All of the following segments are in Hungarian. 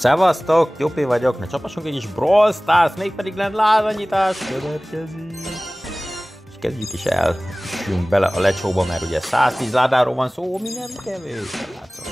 Szevasztok, Jopi vagyok, ne csapasunk egy is Brawl Stars, mégpedig lent lázanyítás következik. És kezdjük is el, Süssünk bele a lecsóba, mert ugye 110 ládáról van szó, mi nem kevés, látszok.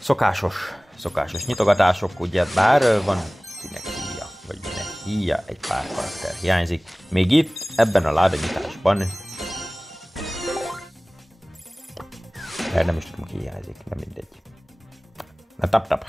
Szokásos, szokásos nyitogatások, ugye, bár van kinek híja, vagy minek híja, egy pár karakter hiányzik. Még itt, ebben a ládanyításban erre nem is tudom, ki hiányzik, nem mindegy. Na tap tap.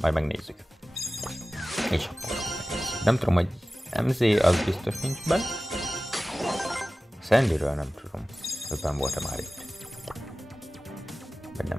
Majd megnézzük. És Nem tudom, hogy MZ az biztos nincs benne. Sandyről nem tudom. Öbben volt-e már itt. Vagy nem.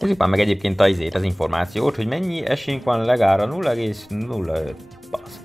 Nézzük már meg egyébként az, az információt, hogy mennyi esélyünk van legára 0,05 basz.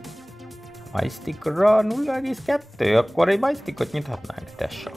Majstikra 0,2, akkor egy majstikot nyithatnánk, tessa.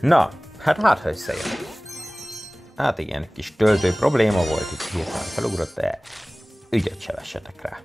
Na, hát hát, ha összejön. Hát igen, kis töltő probléma volt, itt hirtelen felugrott, de ügyet se vessetek rá.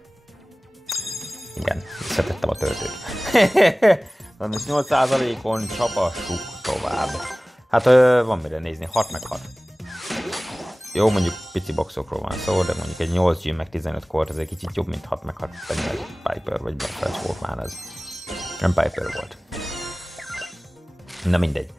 Igen, visszatettem a töltőt. 8%-on csapassuk tovább. Hát van mire nézni, 6 meg 6. Jó, mondjuk pici boxokról van szó, de mondjuk egy 8 G meg 15 kort, ez egy kicsit jobb, mint 6 meg 6, pedig Piper vagy Black volt már ez. Nem Piper volt. Na mindegy.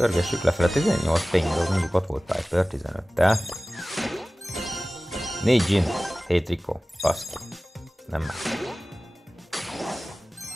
Pörgessük lefele 18 pingdog, mondjuk ott volt Piper 15-tel. 4 gin, 7 trikó, baszki. Nem már.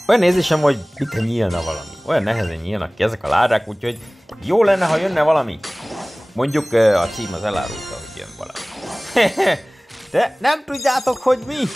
Olyan nézésem, hogy mit nyílna valami. Olyan nehezen nyílnak ki ezek a ládák, úgyhogy jó lenne, ha jönne valami. Mondjuk a cím az elárulta, hogy jön valami. De nem tudjátok, hogy mi?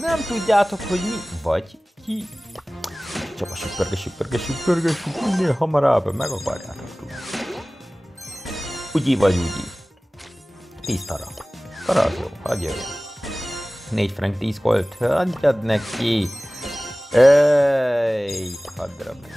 Nem tudjátok, hogy mi? Vagy ki? Csapassuk, pörgessük, pörgessük, pörgessük, minél hamarabb, meg akarjátok tudni. Ugyi vagy ugyi. Tíz tara. Tara az jó, hagyj jöjjön. Négy frank, tíz kolt, adjad neki. Ej, hadd darab meg.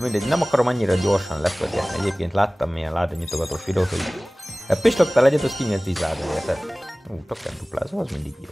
Mindegy, nem akarom annyira gyorsan lepörgetni. Egyébként láttam milyen ládanyitogatós videót, hogy ha pislogtál egyet, az kinyílt 10 láda, érted? Ú, token duplázó, az mindig jó.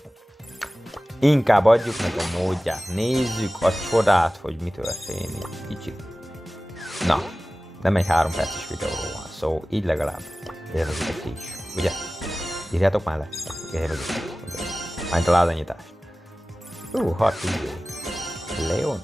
Inkább adjuk meg a módját. Nézzük a csodát, hogy mi történik. Kicsit. Na, nem egy három perces videóról van szó, így legalább élvezitek is, ugye? Írjátok már le, élvezitek. Mányt a ládanyítást. Ú, hat idő. Leon?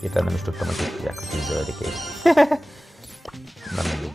Hirtelen nem is tudtam, hogy itt hívják a zöldikét. nem mindig.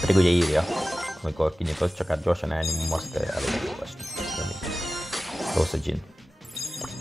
Pedig ugye írja, amikor kinyitott, csak hát gyorsan elnyomom, azt elég. Rossz a gin.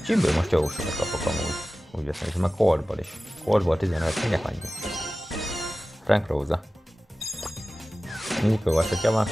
Ginből most jó sokat kapok amúgy. Úgy veszem, és meg Coldból is. Coldból 15, minek annyi? Frank Rosa. Mikor vasatja van?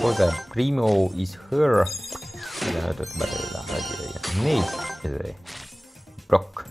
Hozzá Primo is her. 15-öt belőle, hogy jöjjön. 4. Ezért. Brock.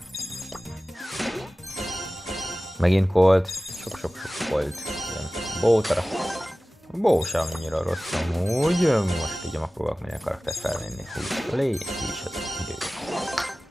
Megint Cold. Sok-sok-sok Cold. Bótara. Bó sem annyira rossz amúgy. Most ugye megpróbálok minden karakter felvenni. Hú, lé, is az idő.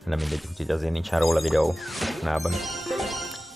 Nem mindegy, úgyhogy azért nincsen róla videó. Nában.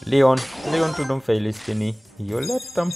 Leon, Leon tudom fejleszteni. Jól lettem.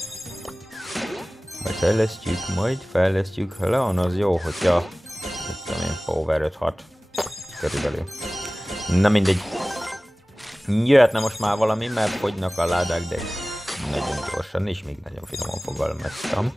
Majd fejlesztjük, majd fejlesztjük. Leon az jó, hogyha mit tudom én, power 5-6 körülbelül. Na mindegy. Jöhetne most már valami, mert fogynak a ládák, de nagyon gyorsan, és még nagyon finoman fogalmaztam.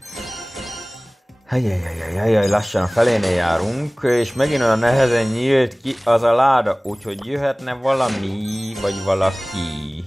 Ajajajajajaj, lassan felénél járunk, és megint olyan nehezen nyílt ki az a láda, úgyhogy jöhetne valami, vagy valaki.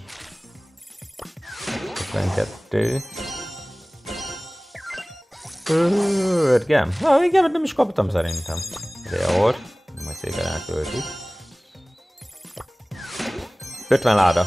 52. 5 gem. Na, gemet nem is kaptam szerintem. Reor. Majd szépen elköltjük. 50 láda.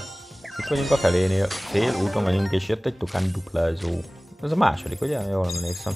Itt vagyunk a felénél. Fél úton vagyunk, és jött egy tukán duplázó. Ez a második, ugye? Jól emlékszem.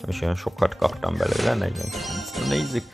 Nem is olyan sokat kaptam belőle, 49. Nézzük.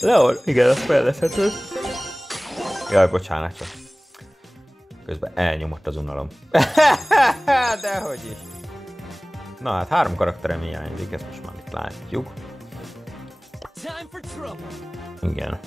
Leor, igen, ez fejleszthető. Jaj, bocsánat csak. Közben elnyomott az unalom. Dehogy is. Na hát három karakterem hiányzik, ezt most már itt látjuk. Igen.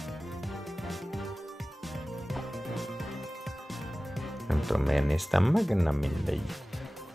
Tudom miért néztem meg, nem mindegy.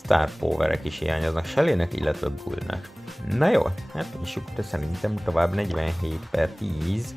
Star Powerek is hiányoznak Shellynek, illetve Bullnek. Na jó, hát nyissuk, de szerintem tovább 47 per 10.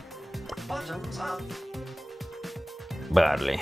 Barley.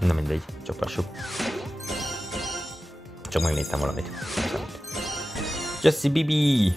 Na mindegy, csapassuk. Csak megnéztem valamit. Jesse Bibi!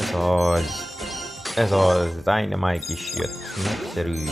Ez az. Ez az. Dynamite is jött. Nagyszerű.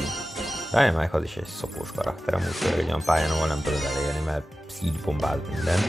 Dynamite az is egy szopós karakter, amúgy főleg egy olyan pályán, ahol nem tudod elérni, mert szígybombáz mindent.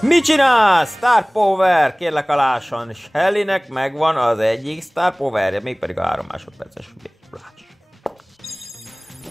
Mit csinálsz? Star Power! Kérlek alásan. Shellynek megvan az egyik Star Power-je, mégpedig a három másodperces véglás.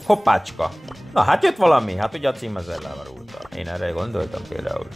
Hoppácska. Na hát jött valami, hát ugye a cím az elvarulta. Én erre gondoltam például.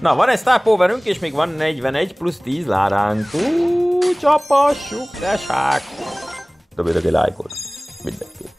Na, van egy Star Powerünk, és még van 41 plusz 10 láránk. Úúúú, csapassuk, tesák! Dobjatok egy lájkot. Mindenki.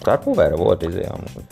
Star volt izé amúgy.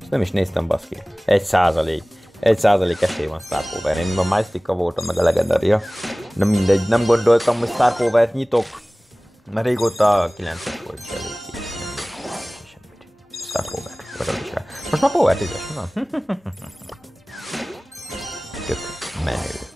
Ezt nem is néztem baszki. Egy százalék. Egy százalék esély van Star Power. Én a Mystica voltam meg a legendaria. Na mindegy, nem gondoltam, hogy Star Power-t nyitok. Mert régóta 9-es volt elég Semmit. Star Power. Legalábbis rá. Most már Power 10-es, na. Tök menő.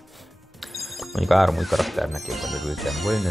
Mondjuk a három új karakternek jobban örültem volna,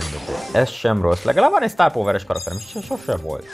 de ez sem rossz. Legalább van egy Star Power-es karakterem, és sose volt.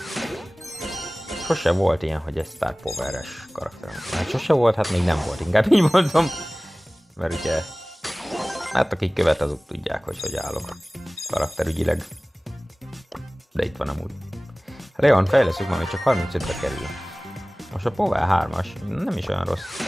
Sose volt ilyen, hogy egy Star Power-es karakterem. Hát sose volt, hát még nem volt, inkább így mondom. Mert ugye, hát akik követ, azok tudják, hogy hogy állok karakterügyileg. De itt van amúgy. Reon fejleszünk majd, csak 35-be kerül. Most a Power 3-as nem is olyan rossz.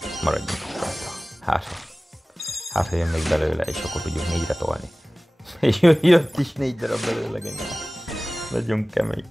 És maradjunk rajta. Hát, hát, ha jön még belőle, és akkor tudjuk négyre tolni. És jött is négy darab belőle, geniál. Legyünk kemény.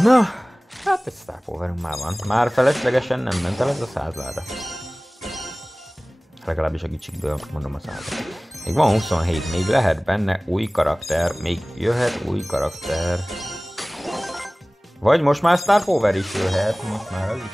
Na, hát egy Star Powerünk már van. Már feleslegesen nem ment el ez a százláda. Legalábbis a kicsikből mondom a százat. Még van 27, még lehet benne új karakter, még jöhet új karakter. Vagy most már Star Power is jöhet, most már az is.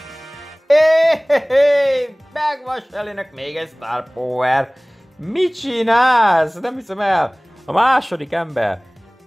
Éhéhé, megvan Shellynek még egy Star Power. Mit csinálsz? Nem hiszem el. A második ember.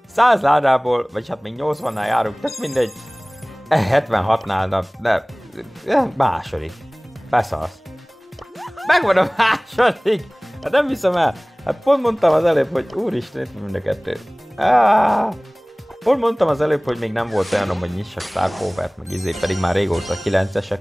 100 ládából, vagy hát még 80-nál járunk, tök mindegy. 76-nál, de, de második. Beszalsz. Megvan a második! Hát nem hiszem el. Hát pont mondtam az előbb, hogy úristen, itt mind a kettő. Ah, pont mondtam az előbb, hogy még nem volt olyan, hogy nyissak Star Power-t, meg izé, pedig már régóta 9-esek,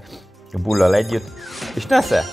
bullal együtt. És nesze,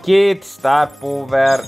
két Star Power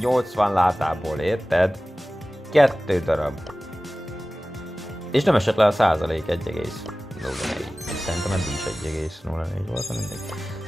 80 látából, érted? Kettő darab. És nem esett le a százalék 1,04. Szerintem eddig is 1,04 volt, mindegy.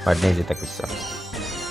Majd nézzétek vissza.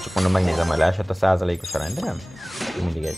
Csak mondom, megnézem, hogy leesett a százalékos arány, de nem. Mindig egy.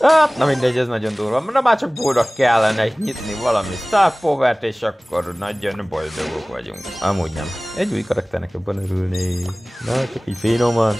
Hát, na mindegy, ez nagyon durva. Na már csak boldog kellene nyitni valami Star Power-t, és akkor nagyon boldogok vagyunk. Amúgy nem. Egy új karakternek jobban örülnék. Na, csak így finoman.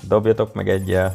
Dobjatok meg egyel.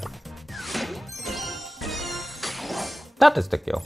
Tehát ez tök jó.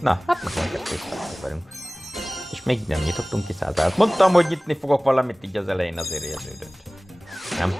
Na, hát meg van kettő Powerünk. És még nem nyitottunk ki százalt. Mondtam, hogy nyitni fogok valamit, így az elején azért érződött. Nem?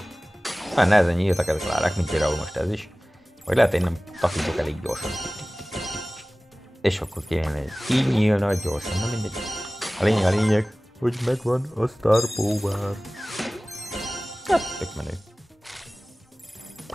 Már nehezen nyíltak ezek a lárák, mint például most ez is. Vagy lehet, én nem takítok elég gyorsan. És akkor kéne, hogy így nyílna gyorsan, na mindegy. A lényeg, a lényeg, hogy megvan a Star Power. Hát, tök menő.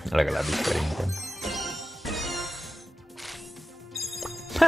Legalábbis szerintem.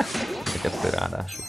Ha, kettő ráadásul.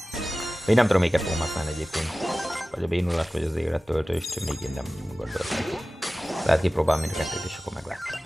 Még nem tudom, melyiket fogom használni egyébként. Vagy a b vagy az élettöltőst, még én nem gondoltam. Lehet kipróbálni mind a kettőt, és akkor megláttam.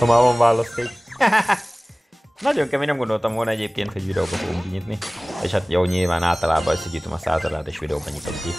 Ha már van választék. Nagyon kemény, nem gondoltam volna egyébként, hogy videóba fogunk kinyitni. És hát jó, nyilván általában összegyűjtöm a százalát és videóban nyitom ki.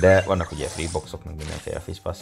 De vannak ugye freeboxok, meg mindenféle fiszpasz.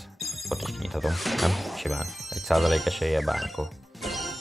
Ott is kinyithatom, nem? Simán. Egy százalék esélye bármikor.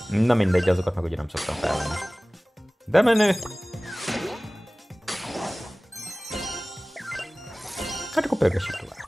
Na mindegy, azokat meg ugye nem szoktam felvenni. De menő! Pörgessük tovább.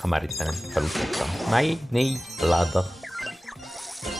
Ha már itt nem felutottam. Még négy láda.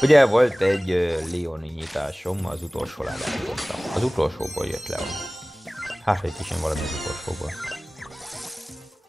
Ugye volt egy Leoni nyitásom, az utolsó ládát nyitottam. Az utolsóból jött Leon. Hát, hogy is valami az utolsóból.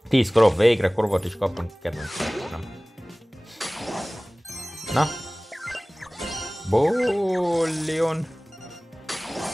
10 krop, végre kropot is kapunk, kedvenc nem. Na. Leon.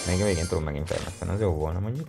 Még a végén tudom megint fejleszteni, az jó volna mondjuk.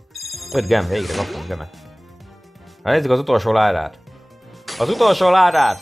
5 gem, végre kaptunk gemet. Na nézzük az utolsó ládát. Az utolsó ládát!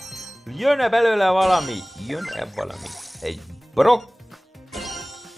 Jön-e belőle valami? Jön-e valami? Egy Brock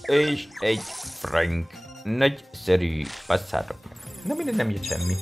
és egy Frank. Nagyszerű. Passzátok meg. Na minden nem jött semmi.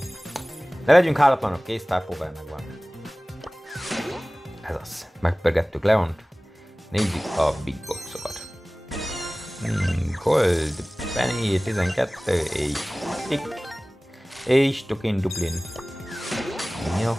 De legyünk hálatlanok, kész Power megvan. Ez az. Megpörgettük Leont. Nézzük a big boxokat. Hmm, gold, penny, 12, és tick. És token duplin. Jó.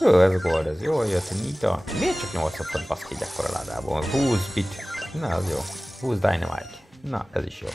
Jó, ez gold, ez jó jött, Nita. Miért csak 8 szoktam baszki egy ekkora ládából? 20 bit. Na, az jó. 20 dynamite. Na, ez is jó.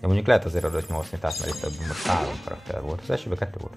Ja, mondjuk lehet azért adott 8 tehát mert itt most 3 karakter volt. Az elsőben 2 volt.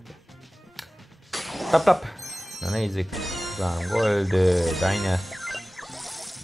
Tap tap. Na nézzük. Van Gold, Diner,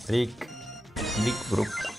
Rick, Big Brook,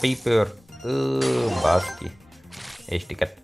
Paper, uh, baszki. És tiket.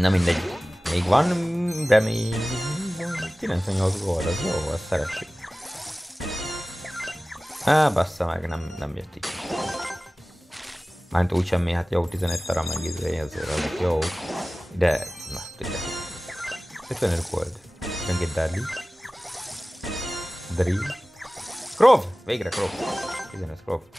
Na mindegy. Még van de remény. 98 gold, az jó volt, szeressük. Á, bassza meg, nem, nem jött így. Mármint úgy semmi, hát jó, 15 tara meg izé, azért azok jó. De, na, tudja. 55 gold. Don't get daddy. Daddy. Krov! Végre Krov. 15 Krov.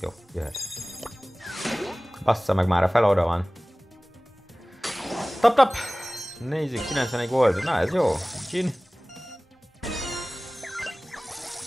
Jó, jöhet. Bassza meg már, a fel oda van. Tap-tap! 491 gold. Na, ez jó. Csin.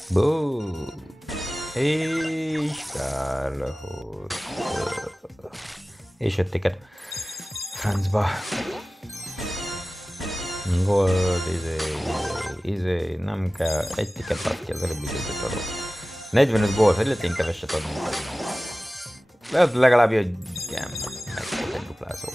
Bú. És Kárlahor. És öttiket. Francba. Gold, izé, izé, nem kell. Egy tiket ad ki az előbb időt adok. 45 gold, hogy lehet én keveset adni? Lehet legalább, hogy igen, meg egy duplázó.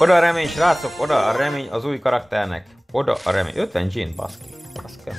Oda a remény, srácok, oda a remény az új karakternek. Oda a remény. 50 gin, baszki. baszki.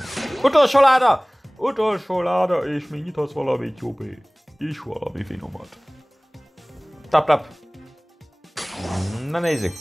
Utolsó láda! Utolsó láda, és még nyithatsz valamit jobbé. És valami finomat. Tap, tap. Na nézzük.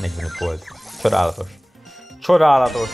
45 volt. Csodálatos. Csodálatos.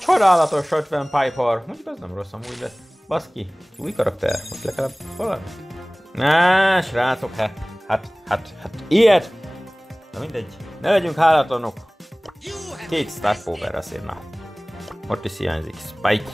Csodálatos 50 Piper. Mondjuk az nem rossz amúgy, de baszki. Új karakter. Most legalább valami. Na, srácok, hát, hát, hát, hát, ilyet. Na mindegy. Ne legyünk hálatlanok. Két Star Power azért, na. Ott is hiányzik. Spike.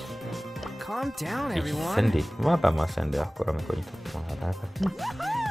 Calm down, Egy everyone. Sandy. Benne a Sandy akkor, amikor nyitottam a hátákat.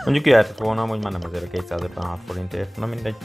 Mondjuk jöhetett volna, hogy már nem azért a 256 forintért. Na mindegy.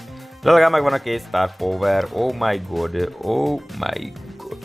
De legalább megvan a két Star Power. Oh my god. Oh my god.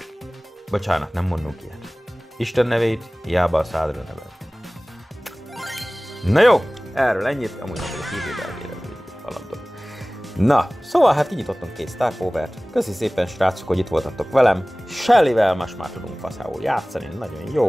Bocsánat, nem mondunk ilyet. Isten nevét, hiába a szádra nevel. Na jó, erről ennyit, amúgy nem vagyok idővel alapdom. Na, szóval hát kinyitottunk két Star Power-t. Köszi szépen srácok, hogy itt voltatok velem. Shellyvel most már tudunk faszául játszani, nagyon jó.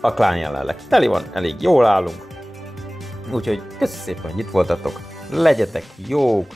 A klán jelenleg teli van, elég jól állunk. Úgyhogy köszi szépen, hogy itt voltatok. Legyetek jók,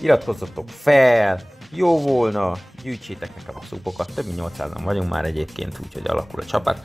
iratkozzatok fel, jó volna, gyűjtsétek nekem a szupokat, több mint 800-an vagyunk már egyébként, úgyhogy alakul a csapat.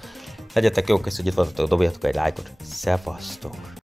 Legyetek jók, köszi, hogy itt voltatok, dobjatok egy lájkot. Szevasztok!